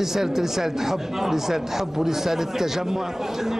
رسالة رسالة حب رسالة حب ورسالة تجمع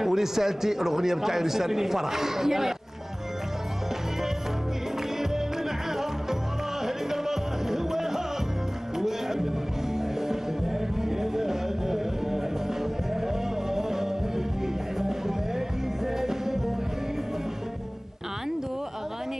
ورسالتي الأغنية بتاعي رسالة فرح.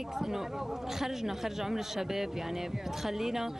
كت- إنه خرجنا خرج عمر الشباب يعني بتخلينا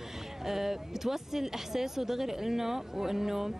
آه، بتوصل إحساسه دغري لنا وإنه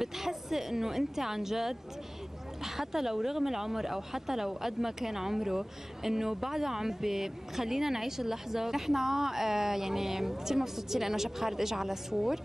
بتحسي إنه أنت عن جد حتى لو رغم العمر أو حتى لو قد ما كان عمره إنه بعده عم بخلينا نعيش اللحظة. نحن آه، يعني كثير مبسوطين لإنه شاب خالد اجى على سور.